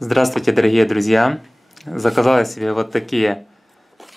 Здравствуйте, дорогие друзья! Заказал я себе вот такие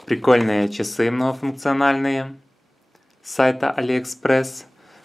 прикольные часы многофункциональные с сайта AliExpress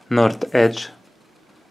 North Edge.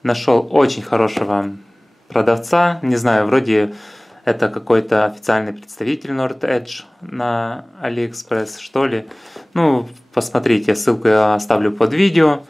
Нашел очень хорошего продавца, не знаю, вроде это какой-то официальный представитель North Edge на AliExpress, что ли. Ну, посмотрите, ссылку я оставлю под видео.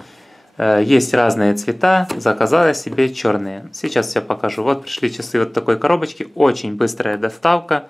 Э, есть разные цвета, заказал я себе черные. Сейчас все покажу. Вот пришли часы вот такой коробочки, очень быстрая доставка.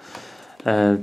Э,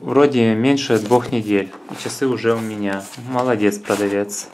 вроде меньше двух недель. Часы уже у меня. Молодец, продавец.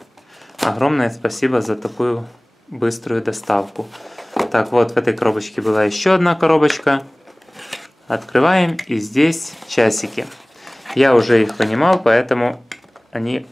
Огромное спасибо за такую быструю доставку. Так, вот в этой коробочке была еще одна коробочка. Открываем, и здесь часики. Я уже их понимал, поэтому они,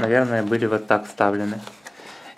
наверное, были вот так вставлены.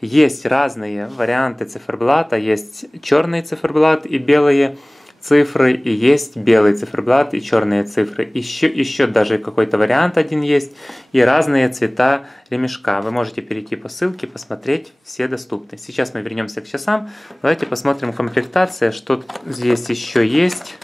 Есть разные варианты циферблата. Есть черный циферблат и белые цифры, и есть белый циферблат и черные цифры. Еще, еще даже какой-то вариант один есть, и разные цвета ремешка. Вы можете перейти по ссылке, посмотреть, все доступны. Сейчас мы вернемся к часам. Давайте посмотрим комплектация, что здесь еще есть.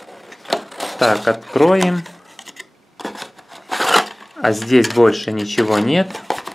Так, откроем. А здесь больше ничего нет,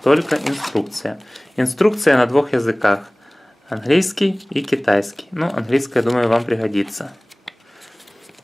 только инструкция. Инструкция на двух языках. Английский и китайский. Ну, английский, я думаю, вам пригодится.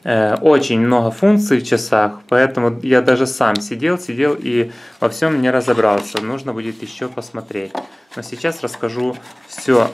Э, очень много функций в часах, поэтому я даже сам сидел, сидел и во всем не разобрался. Нужно будет еще посмотреть. Но сейчас расскажу все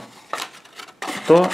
то,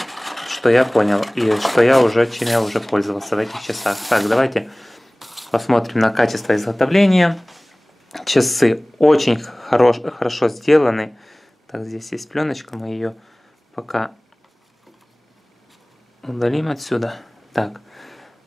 что я понял и что я уже, чем я уже пользовался в этих часах. Так, давайте посмотрим на качество изготовления. Часы очень хорош, хорошо сделаны. Так, здесь есть пленочка, мы ее пока удалим отсюда. Так,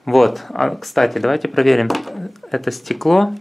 вот, а, кстати, давайте проверим это стекло.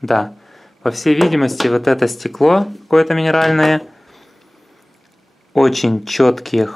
Да, по всей видимости, вот это стекло какое-то минеральное, очень четкие,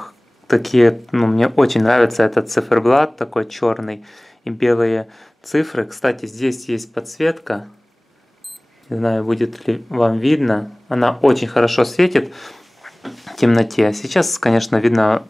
такие, ну, мне очень нравится этот циферблат, такой черный и белые цифры. Кстати, здесь есть подсветка, не знаю, будет ли вам видно. Она очень хорошо светит в темноте. Сейчас, конечно, видно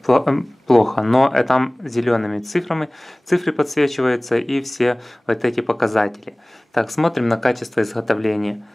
плохо, но там зелеными цифрами цифры подсвечиваются и все вот эти показатели. Так, смотрим на качество изготовления.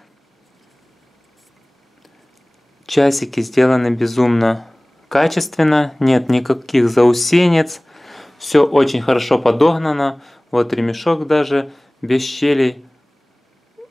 Часики сделаны безумно качественно, нет никаких заусенец, все очень хорошо подогнано. Вот ремешок даже без щелей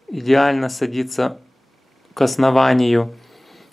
идеально садится к основанию.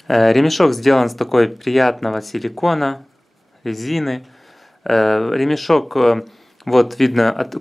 Э, ремешок сделан с такой приятного силикона, резины. Э, ремешок, э, вот видно, от,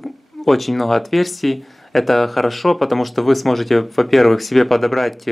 очень много отверстий. Это хорошо, потому что вы сможете, во-первых, себе подобрать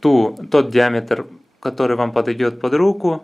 ту, тот диаметр, который вам подойдет под руку.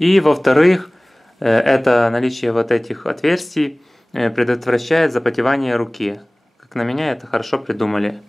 И, во-вторых, это наличие вот этих отверстий предотвращает запотевание руки. Как на меня это хорошо придумали.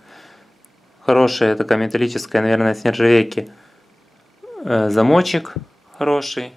Хорошая такая металлическая, наверное, с нержавейки э, замочек хороший.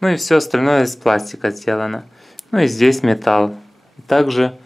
Ну и все остальное из пластика сделано. Ну и здесь металл. И также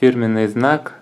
фирменный знак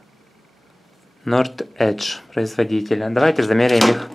North Edge производителя. Давайте замеряем их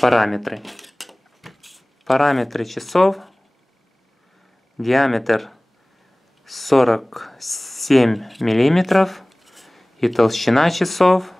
параметры. Параметры часов. Диаметр 47 7 миллиметров и толщина часов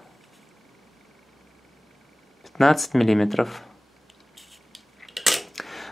15 миллиметров.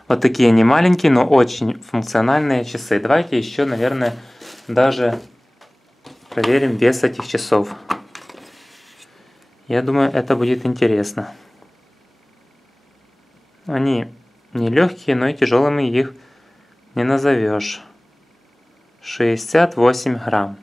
Вот такие не маленькие, но очень функциональные часы. Давайте еще, наверное, даже проверим вес этих часов. Я думаю, это будет интересно. Они не легкие, но и тяжелыми их не назовешь. 68 грамм.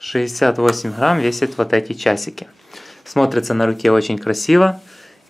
68 грамм весят вот эти часики. Смотрится на руке очень красиво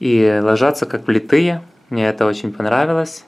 и ложатся как влитые. Мне это очень понравилось.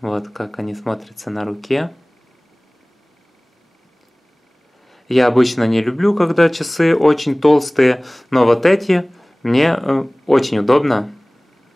Вот как они смотрятся на руке. Я обычно не люблю, когда часы очень толстые, но вот эти мне э, очень удобно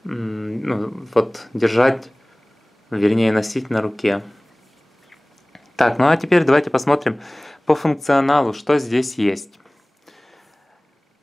ну, вот, держать, вернее носить на руке. Так, ну а теперь давайте посмотрим по функционалу, что здесь есть.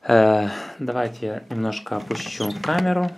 Э, давайте я немножко опущу камеру.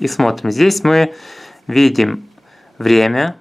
И смотрим. Здесь мы видим время,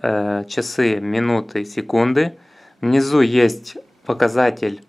э, часы, минуты, секунды. Внизу есть показатель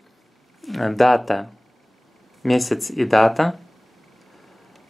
э, дата, месяц и дата.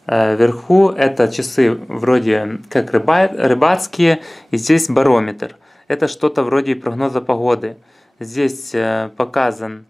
Э, вверху это часы вроде как рыба, рыбацкие, и здесь барометр. Это что-то вроде прогноза погоды. Здесь э, показан,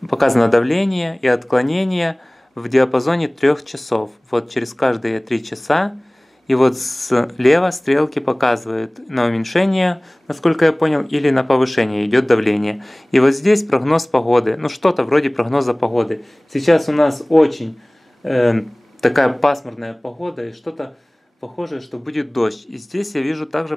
показано давление и отклонение в диапазоне 3 часов. Вот через каждые 3 часа и вот слева стрелки показывают на уменьшение, насколько я понял, или на повышение идет давление. И вот здесь прогноз погоды, ну что-то вроде прогноза погоды. Сейчас у нас очень э, такая пасмурная погода и что-то похожее, что будет дождь. И здесь я вижу также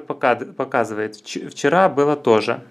показывает. Вчера было тоже.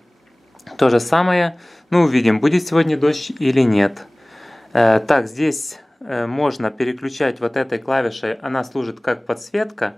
То же самое. Ну увидим, будет сегодня дождь или нет. Э, так, здесь Э, можно переключать вот этой клавишей, она служит как подсветка.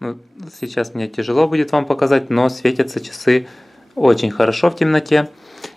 Ну, сейчас мне тяжело будет вам показать, но светятся часы очень хорошо в темноте.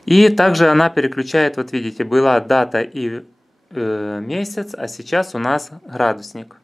И также она переключает, вот видите, была дата и э, месяц, а сейчас у нас градусник.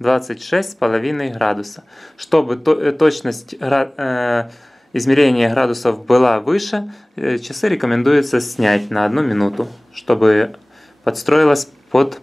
26,5 градуса. Чтобы то, э, точность э, измерения градусов была выше, э, часы рекомендуется снять на одну минуту, чтобы подстроилась под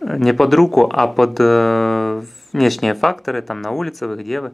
не под руку, а под внешние факторы, там на улице вы, где вы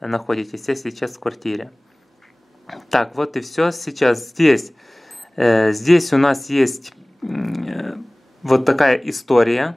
находитесь, если сейчас в квартире. Так, вот и все. Сейчас здесь, здесь у нас есть вот такая история.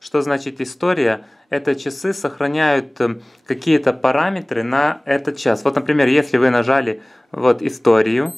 Что значит история? Это часы сохраняют какие-то параметры на этот час. Вот, например, если вы нажали вот историю,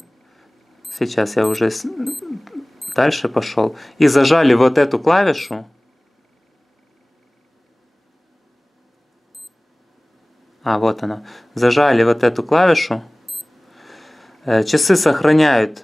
сейчас я уже дальше пошел. И зажали вот эту клавишу. А, вот она. Зажали вот эту клавишу. Э, часы сохраняют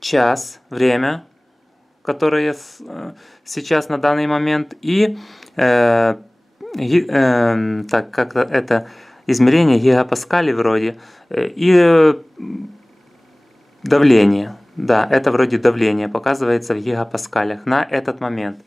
час, время, которое э, сейчас на данный момент. И э, э, так как это измерение гигапаскалей вроде. Э, и давление. Да, это вроде давление показывается в гигапаскалях на этот момент.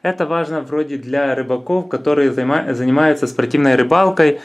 Это важно вроде для рыбаков, которые занимаются спортивной рыбалкой, э,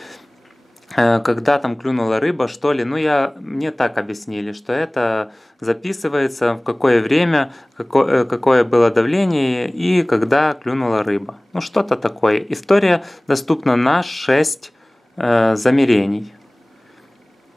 когда там клюнула рыба, что ли. Ну, я, мне так объяснили, что это записывается, в какое время, какое, э, какое было давление и когда клюнула рыба. Ну, что-то такое. История доступна на 6 э, замерений.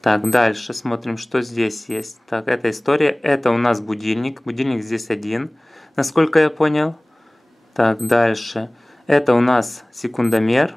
Так, дальше смотрим, что здесь есть. Так, эта история. Это у нас будильник. Будильник здесь один, насколько я понял. Так, дальше. Это у нас секундомер.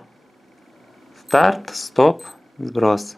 Старт, стоп, сброс.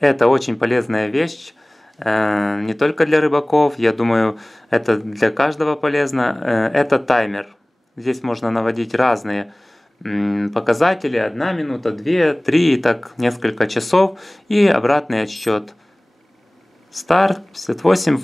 Это очень полезная вещь. Э, не только для рыбаков, я думаю, это для каждого полезно. Э, это таймер. Здесь можно наводить разные показатели 1 минута, 2, 3 и так несколько часов и обратный отсчет. Старт 58.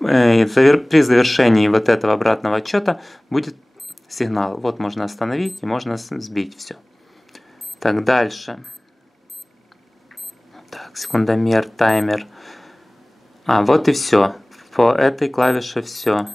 Э, при завершении вот этого обратного отчета будет сигнал. Вот можно остановить и можно сбить все. Так, дальше. Так, секундомер, таймер. А, вот и все. По этой клавише все.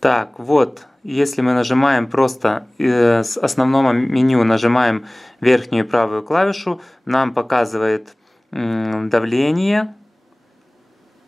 Так, вот если мы нажимаем просто э, с основного меню, нажимаем верхнюю правую клавишу, нам показывает давление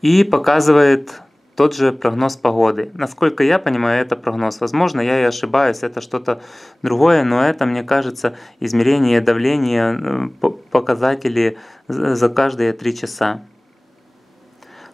и показывает тот же прогноз погоды. Насколько я понимаю, это прогноз. Возможно, я и ошибаюсь, это что-то другое, но это, мне кажется, измерение давления, э, показатели за каждые три часа.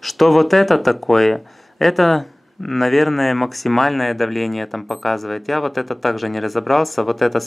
Что вот это такое? Это наверное, максимальное давление там показывает. Я вот это также не разобрался. Вот это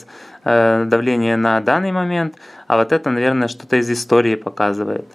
э, давление на данный момент, а вот это, наверное, что-то из истории показывает.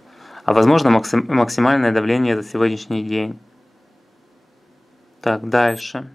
А возможно, максим, максимальное давление за сегодняшний день. Так, дальше.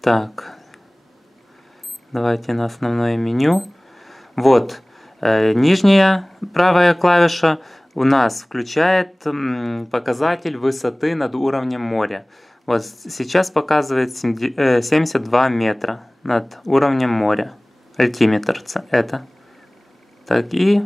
Так. Давайте на основное меню. Вот. Э, нижняя правая клавиша у нас включает показатель высоты над уровнем моря. Вот сейчас показывает 72 э, метра над уровнем моря. Альтиметр это. Так и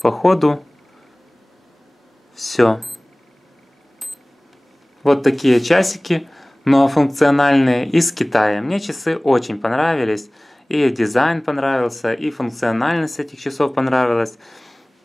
по ходу все. Вот такие часики многофункциональные из Китая. Мне часы очень понравились. И дизайн понравился, и функциональность этих часов понравилась.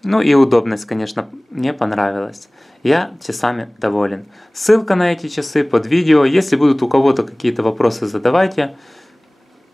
Ну и удобность, конечно, мне понравилась. Я часами доволен. Ссылка на эти часы под видео. Если будут у кого-то какие-то вопросы, задавайте.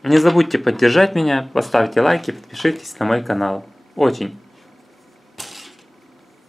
Не забудьте поддержать меня, поставьте лайки, подпишитесь на мой канал. Очень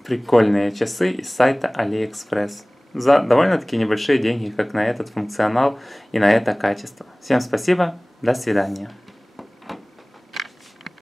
прикольные часы из сайта AliExpress. За довольно-таки небольшие деньги, как на этот функционал и на это качество. Всем спасибо, до свидания.